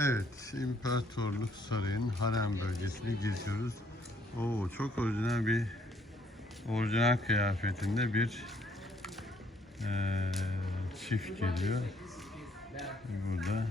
Evet, İmparatorluk Sarayı'nın harem bölgesine geziyoruz. Oo, çok orijinal bir orijinal kıyafetinde bir eee, çift geliyor. Burada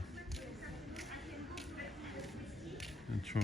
çok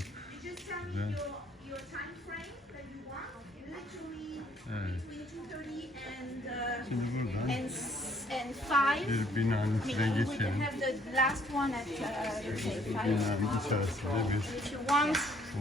güzel. Bir binanın içine geçelim. have the last one at uh. Binanın içerisinde bir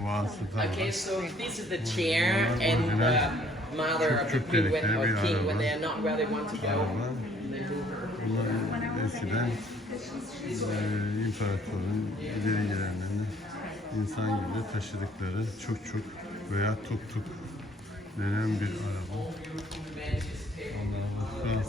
vasıta var. Okay, so this is the chair and the mother of the queen when, or king when they are not where they want to go. Araba. They move her. Bunlar eskiden eee imparatorun ileri gelenlerini insan gibi taşıdıkları çuk çuk veya tuk tuk denen bir araba.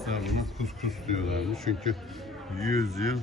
Hatta buna kuskus diyorlardı. Çünkü 100 yıl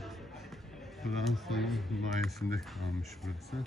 Fransa'nın bayisinde kalmış burası.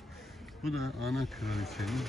Bu da ana kraliçenin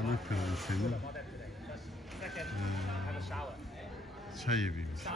ana kraliçenin e, çay eviymiş.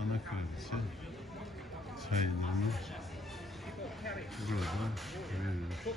Ana kraliçe çaylarını burada veriyor.